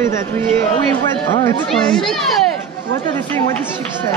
Sorry that we we went for Ah, it's everything. fine. What are they saying? What is Chick say?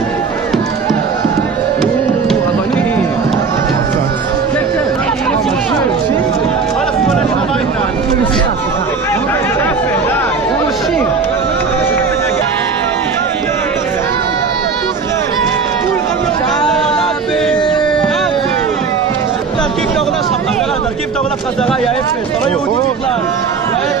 תרכיב את העולה שלך חזרה, תרכיב את העולה חזרה, יא אפס, אתה לא יהודי בכלל.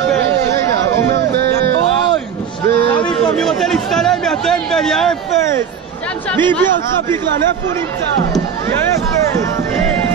מי רוצה להצטלם, יא טמבל, יא אפס! מי הביא אותך בכלל? איפה הוא נמצא? יא אפס!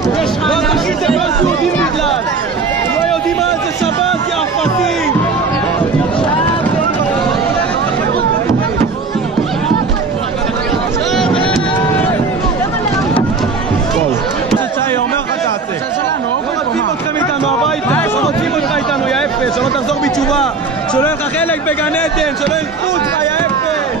חלק בגן עדן, שלא ילכו אותך, יא אפס!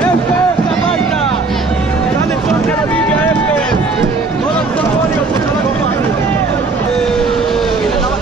אפס, הביתה! כאן לצפון תל אביב, יא אפס! לא כל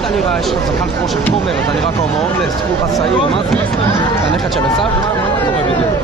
אתה נראה, יש לך זקן כמו של כומר, אתה נראה כמו הומלס, כולך שעיר, מה זה? אתה נכד של עשיו? מה קורה בדיוק?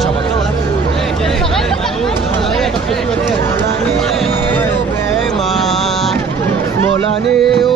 שבתות? שמאלני הוא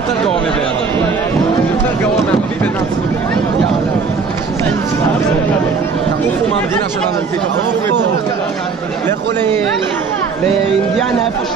יותר גרוע מבאר. יותר גרוע מערבי ונאצי. יאללה. תעופו מהמדינה שלנו, תעופו. לכו ל- לאינדיאנה איפה ש...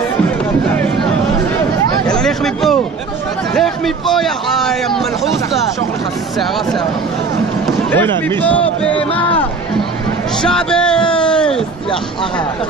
יאללה, לך מפה! לך מפה, יא חי, מנחוסה! שוך לך שערה שערה. לך מפה, בהמה! שבס! יא חרא!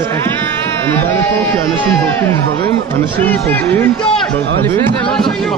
אני בא לפה כי אנשים זורקים דברים, אנשים פוגעים ברכבים.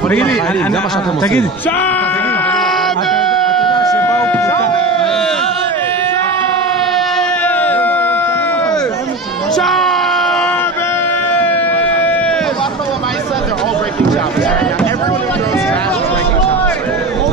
תגיד לי, חיילים, זה מה שאתם עושים. תגיד,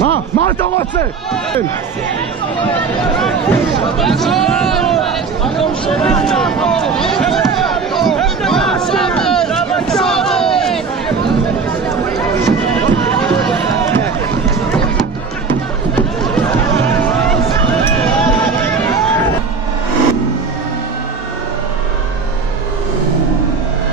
מה? מה אתה רוצה? Valeu, Serena!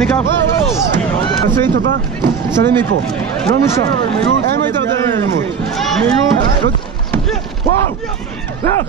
אני. תעשה לי טובה, צלם מפה. לא משם. הם הידרדרים ללימוד. לא- וואו! לך!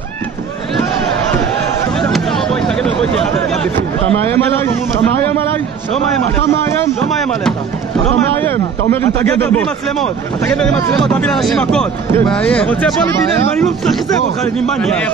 אתה מאיים עליי? אתה מאיים עליי? לא מאיים עליך. אתה מאיים? לא מאיים עליך. אתה מאיים. אתה אומר אם אתה אתה גבר גבר בלי. מצלמות. אתה גבר עם מצלמות, אתה מביא לאנשים מכות. מאיים. רוצה בוא נבין, אני לא מצחזר אותך, אני מניאק.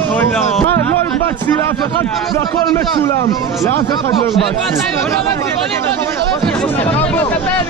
מה, לא הרבצתי לאף אחד והכל מצולם. לאף אחד לא הרבצתי.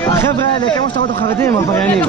החבר'ה האלה, כמו שאתה רואה אותם חרדים, הם עבריינים.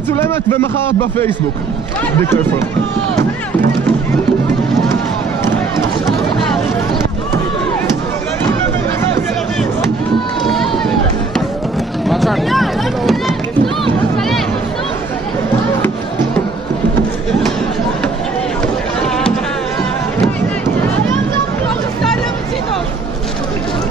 מצולמת ומחרת בפייסבוק. דיק לפר.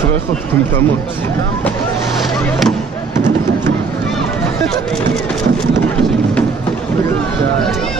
צריכות מטומטמות. איפה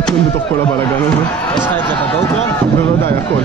השוטרים בתוך כל הבלאגן הזה? יש לך את זה בגו-פרו? בוודאי, הכל.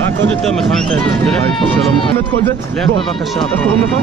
רק עוד יותר מכוון את זה? לך בוא. בבקשה איך. קוראים לך?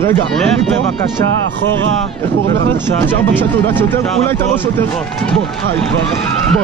רגע, לך. בבקשה אחורה. איך קוראים לך? אפשר. בבקשה תעודת שוטר? אולי אתה לא. שוטר. בוא. היי. בוא.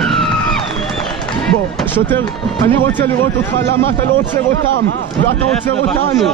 בוא, שוטר, אני רוצה לראות אותך, למה אתה לא עוצר אותם? ואתה עוצר אותנו.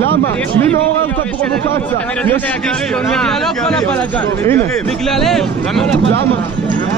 למה? מי מעורר את הפרובוקציה? יש... בגללו כל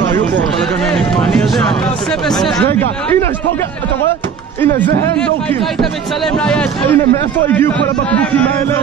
הנה, בגללם. למה? אני יודע. אתה עושה בשכל. רגע, הנה, יש פה... אתה רואה? הנה, זה הם זורקים. לא הנה, מאיפה הגיעו כל הבקבוקים האלה?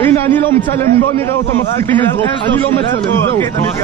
הנה, אני לא מצלם, בוא נראה אותם מפסיקים לזרוק. אני לא מצלם, זהו.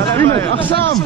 הנה, עכשיו.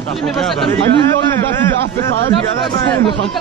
אני לא נגעתי באף אחד.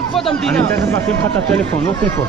כבוד המדינה. תכף אשים לך את הטלפון, לא פה.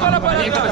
כל הבלאגן.